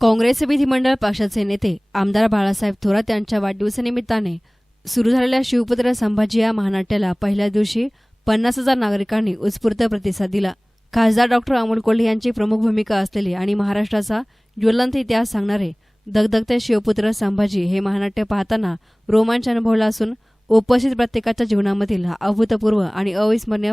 काँग्रेस विधिमंडळ पक्षाचे नेते आमदार बाळासाहेब थोरात यांच्या वाढदिवसानिमित्ताने सुरू झालेल्या शिवपुत्र संभाजी या महानाट्याला पहिल्या दिवशी पन्नास हजार नागरिकांनी उत्स्फूर्त प्रतिसाद दिला. खासदार डॉक्टर अमोल कोल्हे यांची प्रमुख भूमिका असलेली आणि महाराष्ट्राचा ज्वलंत इतिहास सांगणारे दगदगते शिवपुत्र संभाजी हे महानाट्य पाहताना रोमांच अनुभवला असून उपस्थित प्रत्येकाच्या जीवनामधील हा अभूतपूर्व आणि अविस्मरणीय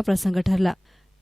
प्रसंग ठरला.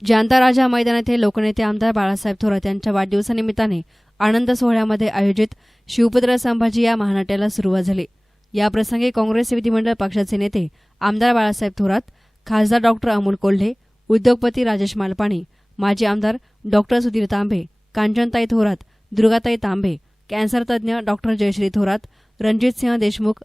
जानता राजा मैदानात हे लोकनेते आमदार बाळासाहेब थोरात यांच्या वाढदिवसानिमित्ताने आनंद सोहळ्यामध्ये आयोजित शिवपुत्र संभाजी या महानाट्याला सुरुवात झाली. या प्रसंगी काँग्रेस विधिमंडळ पक्षाचे नेते आमदार बाळासाहेब थोरात खासदार डॉक्टर अमोल कोल्हे उद्योगपती राजेश मालपाणी माजी आमदार डॉक्टर सुधीर तांबे कांचनताई थोरात दुर्गाताई तांबे कॅन्सर तज्ज्ञ डॉक्टर जयश्री थोरात रणजितसिंह देशमुख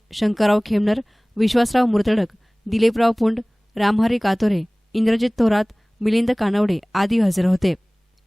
शंकरराव खेमनर विश्वासराव मुर्तडक दिलीपराव पुंड रामहरी कातोरे इंद्रजित थोरात मिलिंद कानवडे आदी हजर होते.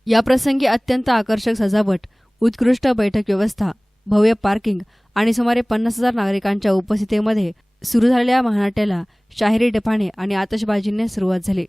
याप्रसंगी अत्यंत आकर्षक सजावट उत्कृष्ट बैठक व्यवस्था भव्य पार्किंग आणि सुमारे पन्नास हजार नागरिकांच्या उपस्थितीमध्ये सुरू झालेल्या महानाट्याला शाहिरी डफाणे आणि आतषबाजीने सुरुवात झाली.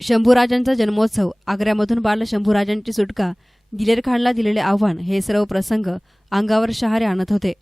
शंभूराजांचा जन्मोत्सव आग्र्यामधून बाल शंभूराजांची सुटका दिलेर खानला दिलेले आव्हान हे सर्व प्रसंग अंगावर शहारे आणत होते.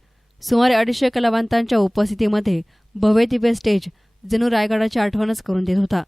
सुमारे अडीचशे कलावंतांच्या उपस्थितीमध्ये भव्य दिव्य स्टेज जणू रायगडाची आठवणच करून देत होता.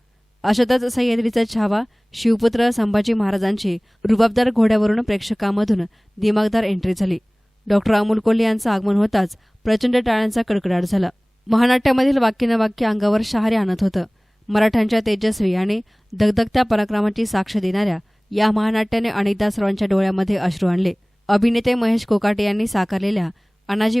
अशातच सह्याद्रीचा छावा शिवपुत्र संभाजी महाराजांची रुबाबदार घोड्यावरून प्रेक्षकांमधून दिमागदार एंट्री झाली. डॉक्टर अमोल कोल्हे यांचं आगमन होताच प्रचंड टाळ्यांचा कडकडाट झाला. महानाट्यामधील वाक्य न वाक्य अंगावर शहारे आणत होतं. मराठ्यांच्या तेजस्वी आणि दगदगत्या पराक्रमाची साक्ष देणाऱ्या या महानाट्याने अनेकदा सर्वांच्या डोळ्यामध्ये अश्रू आणले. अभिनेते महेश कोकाटे यांनी साकारलेल्या अनाजी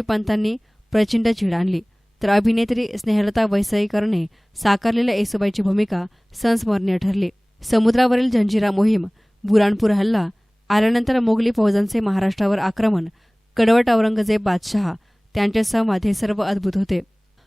पंतांनी प्रचंड चीड आणली. तर अभिनेत्री स्नेहलता वैसईकरने साकारलेल्या येसुबाईची भूमिका संस्मरणीय ठरली. समुद्रावरील जंजिरा मोहीम बुराणपूर हल्ला आल्यानंतर मोगली फौजांचे महाराष्ट्रावर आक्रमण कडवट औरंगजेब बादशहा त्यांचे संवाद हे सर्व अद्भुत होते.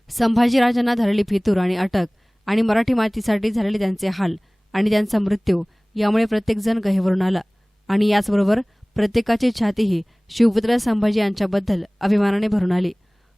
संभाजीराजांना झालेली फितूर आणि अटक आणि मराठी मातीसाठी झालेले त्यांचे हाल आणि त्यांचा मृत्यू यामुळे प्रत्येकजण गहेवरून आला आणि याचबरोबर प्रत्येकाची छातीही शिवपुत्र संभाजी यांच्याबद्दल अभिमानाने भरून आली.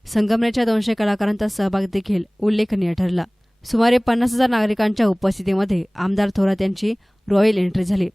संगमनेरच्या दोनशे कलाकारांचा सहभाग देखील उल्लेखनीय ठरला. सुमारे पन्नास हजार नागरिकांच्या उपस्थितीमध्ये आमदार थोरात यांची रॉयल एंट्री झाली.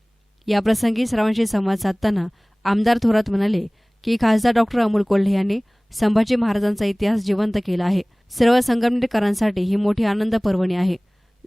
याप्रसंगी सर्वांशी संवाद साधताना आमदार थोरात म्हणाले की खासदार डॉक्टर अमोल कोल्हे यांनी संभाजी महाराजांचा इतिहास जिवंत केला आहे. सर्व संगमनेरकरांसाठी ही मोठी आनंद पर्वणी आहे.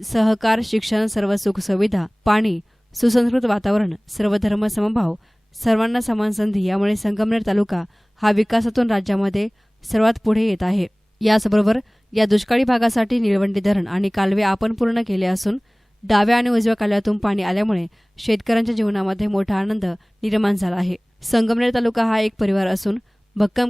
सहकार शिक्षण सर्व सुख सुविधा पाणी सुसंस्कृत वातावरण सर्व धर्म समभाव सर्वांना समान संधी यामुळे संगमनेर तालुका हा विकासातून राज्यामध्ये सर्वात पुढे येत आहे. याचबरोबर या दुष्काळी भागासाठी निळवंडी धरण आणि कालवे आपण पूर्ण केले असून डाव्या आणि उजव्या कालव्यातून पाणी आल्यामुळे शेतकऱ्यांच्या जीवनामध्ये मोठा आनंद निर्माण झाला आहे. संगमनेर तालुका हा एक परिवार असून भक्कम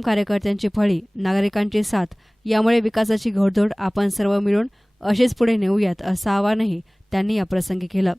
कार्यकर्त्यांची फळी नागरिकांची साथ यामुळे विकासाची घोडदौड आपण सर्व मिळून असेच पुढे नेऊयात असं आवाहनही त्यांनी याप्रसंगी केलं.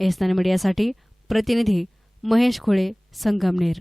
एसनान मीडियासाठी प्रतिनिधी महेश खुळे संगमनेर.